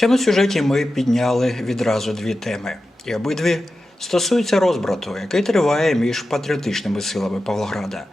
цьому сюжеті ми підняли відразу дві теми, і обидві стосуються розбрату, який триває між патріотичними силами Павлограда.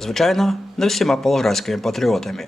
Звичайно, не всіма павлоградськими патріотами,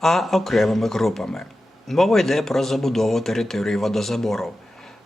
а окремими групами. Мова йде про забудову території водозабору.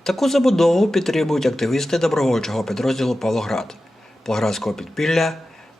Таку забудову підтримують активісти добровольчого підрозділу Павлоград, Павлоградського підпілля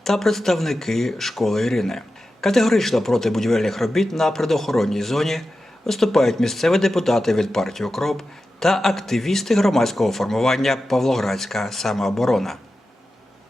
та представники школи Ірини. Категорично проти будівельних робіт на природоохоронній зоні виступають місцеві депутати від партії Укроп та активісти громадського формування Павлоградська самооборона.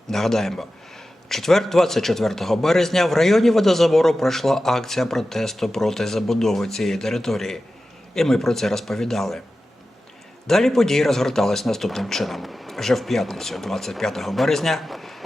Нагадаємо, четвер, 24 березня, в районі водозабору пройшла акція протесту проти забудови цієї території, і ми про це розповідали. Далі події розгортались наступним чином. Вже в п'ятницю, 25 березня,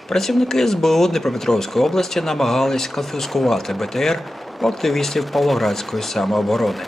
працівники СБУ Дніпропетровської області намагались конфіскувати БТР у активістів Павлоградської самооборони.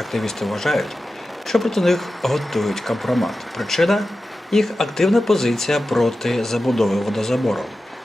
Активісти вважають, що проти них готують компромат. Причина їх активна позиція проти забудови водозабору.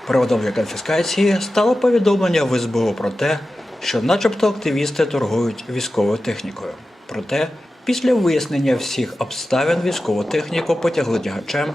Приводом для конфіскації стало повідомлення в СБУ про те, що, начебто, активісти торгують військовою технікою. Проте, після вияснення всіх обставин військову техніку потягли тягачем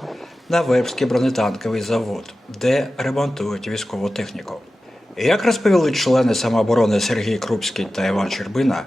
на Вебський бронетанковий завод, де ремонтують військову техніку. Як розповіли члени самооборони Сергій Крупський та Іван Щербина,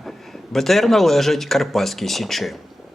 БТР належить Карпатській Січі.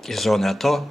Із зони АТО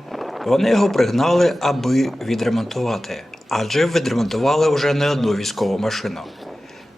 вони його пригнали, аби відремонтувати, адже відремонтували вже не одну військову машину.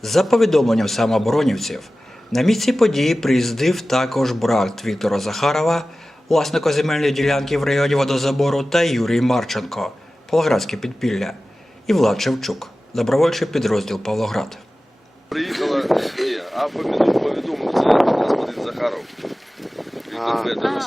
За повідомленням самооборонівців, на місці події приїздив також брат Віктора Захарова, власника земельної ділянки в районі водозабору, та Юрій Марченко, Павлоградське підпілля, і Влад Шевчук, добровольчий підрозділ Павлоград. Приїхала, а повідомив це господин Захаров.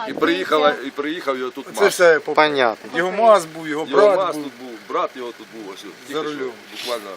І приїхала, і приїхав його тут Це мас. все по- Понятно. Його маз був, його Його брат мас був. тут був, брат його тут був ось. тільки За що, рулем. Буквально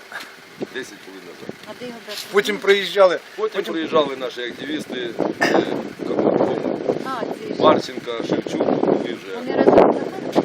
10 хвилин назад. А де його брат? Потім приїжджали. Потім приїжджали наші активісти, е, кому- А, ці ж. Марченко, Шевчук, і вже. Вони разом? Ну,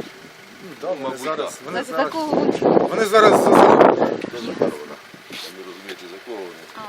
да, вони мабуть, зараз, вони За зараз, такого вони зараз за- До Захарова. Самі розумієте, за кого вони. А,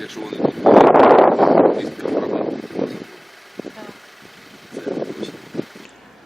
Якщо вони тут були, міст компромат. так. Це точно.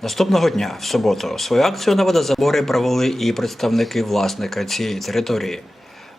Наступного дня, в суботу, свою акцію на водозабори провели і представники власника цієї території.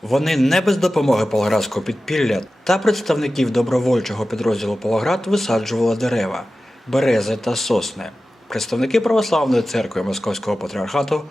Вони не без допомоги Павлоградського підпілля та представників добровольчого підрозділу Павлоград висаджували дерева, берези та сосни. Представники Православної церкви Московського патріархату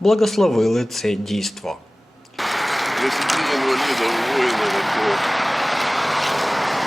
благословили це дійство. для сети инвалидов, воинов, АТО,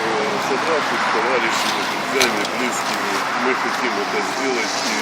э, собравшись с товарищами, друзьями, близкими, мы хотим это сделать и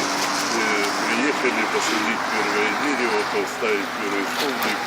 э, приехали посадить первое дерево, поставить первый столбик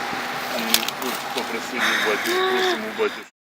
и ну, попросили батюшку, просим у батюшки,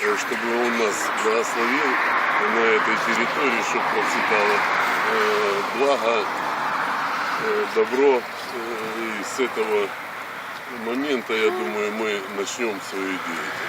э, чтобы он нас благословил на этой территории, чтобы процветало э, благо, э, добро, э, и с этого момента, я думаю, мы начнем свою деятельность.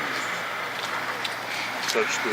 Так что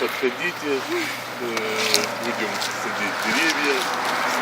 подходите, э, будем садить деревья,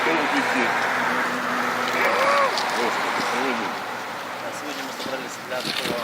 столбики. Господи. А Сегодня мы собрались для такого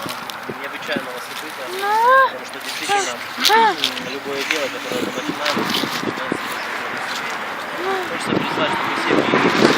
необычайного события, потому что действительно любое дело, которое мы начинаем, начинается. Хочется призвать, чтобы все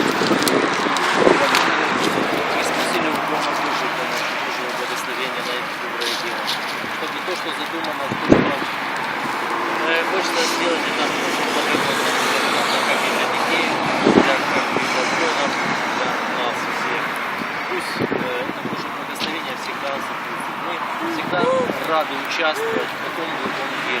рады участвовать в таком деле,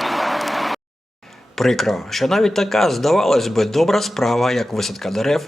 дела. Прикро, що навіть така, здавалось би, добра справа, як висадка дерев,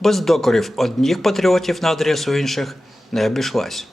без докорів одних патріотів на адресу інших не обійшлась.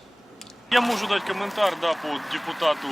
Я можу дати коментар да, по депутату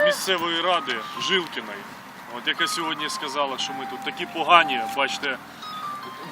е, місцевої ради Жилкіної, от, яка сьогодні сказала, що ми тут такі погані, бачите,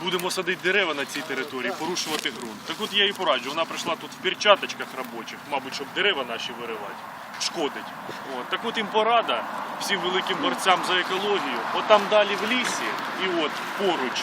будемо садити дерева на цій території, порушувати ґрунт. Так от я їй пораджу, вона прийшла тут в перчаточках робочих, мабуть, щоб дерева наші виривати. Шкодить. От. Так от їм порада всім великим борцям за екологію. От там далі в лісі, і от поруч,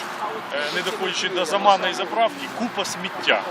е, не доходячи до заманної заправки, купа сміття.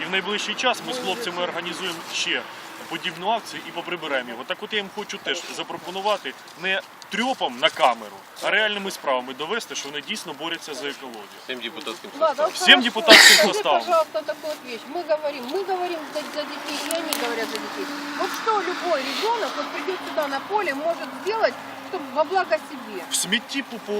І в найближчий час ми з хлопцями організуємо ще подібну акцію і поприберемо його. Так от я їм хочу теж запропонувати не трьопом на камеру, а реальними справами довести, що вони дійсно борються за екологію. Всім депутатським Ладно, вот Всем хорошо. депутатским Скажи, составом. пожалуйста, такую вот вещь. Мы говорим, мы говорим за, за детей, и они говорят за детей. Вот что любой ребенок вот придет сюда на поле может сделать, чтобы во благо себе. В смітті по, по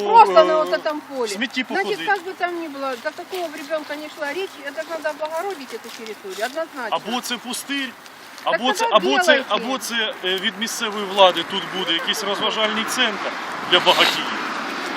Просто е, на вот этом поле. в смітті Значит, походить. как бы там ни было, до такого в ребенка не шла речь, это надо облагородить эту территорию, однозначно. Або це пустир, Так або це, або це, або це е, від місцевої влади тут буде якийсь розважальний центр для багатіїв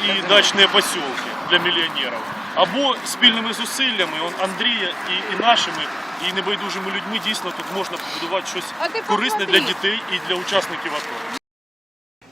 і дачні посілки для мільйонерів. Або спільними зусиллями он, Андрія і, і нашими, і небайдужими людьми дійсно тут можна побудувати щось корисне для дітей і для учасників АТО.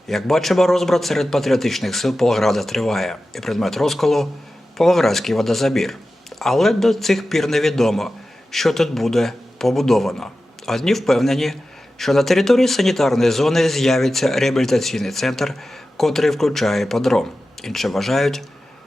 Як бачимо, розбрат серед патріотичних сил Павлограда триває, і предмет розколу Павлоградський водозабір. Але до цих пір невідомо, що тут буде побудовано. Одні впевнені, що на території санітарної зони з'явиться реабілітаційний центр, котрий включає подром. Інші вважають,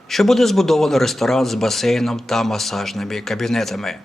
що буде збудовано ресторан з басейном та масажними кабінетами.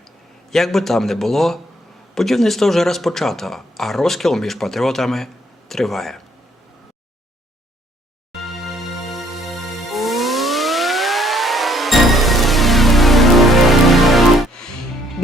Як би там не було, будівництво вже розпочато, а розкіл між патріотами триває.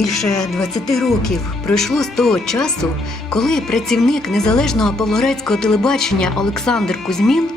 Більше 20 років пройшло з того часу, коли працівник незалежного павлоградського телебачення Олександр Кузьмін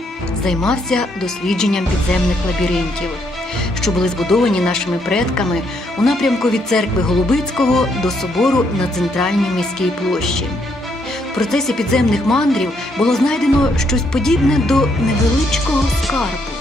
займався дослідженням підземних лабіринтів, що були збудовані нашими предками у напрямку від церкви Голубицького до собору на центральній міській площі. В процесі підземних мандрів було знайдено щось подібне до невеличкого скарбу.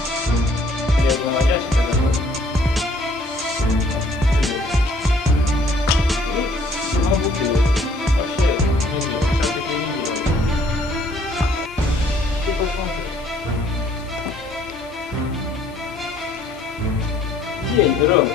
День, Ром.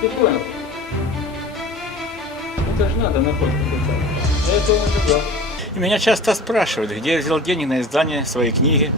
Ты понял? Это же надо находку писать. А я да. И меня часто спрашивают, где я взял деньги на издание своей книги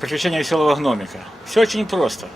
«Приключения веселого гномика». Все очень просто.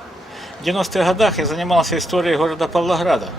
В 90-х годах я занимался историей города Павлограда.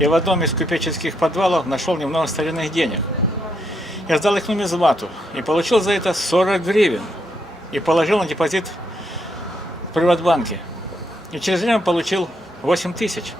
И в одном из купеческих подвалов нашел немного старинных денег. Я сдал их нумизмату и получил за это 40 гривен. И положил на депозит в Приватбанке. И через время получил 8 тысяч.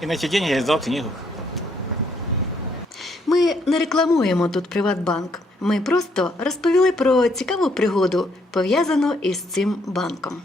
И на эти деньги я издал книгу. Ми не рекламуємо тут Приватбанк. Ми просто розповіли про цікаву пригоду, пов'язану із цим банком.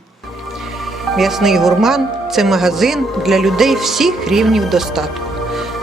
М'ясний гурман це магазин для людей всіх рівнів достатку.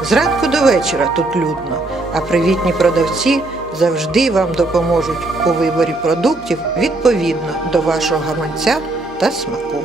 Зранку до вечора тут людно, а привітні продавці завжди вам допоможуть у виборі продуктів відповідно до вашого гаманця та смаку.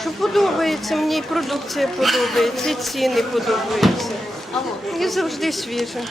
Що подобається, мені і продукція подобається, і ціни подобаються. І завжди свіже.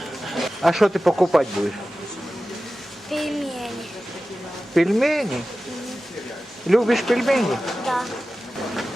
А що ти покупати будеш? Пельмени. Пельмені? Любиш пельмені?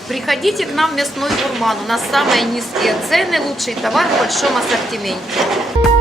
Приходите к нам в мясной гурман. У нас самые низкие цены, лучший товар в большом ассортименте.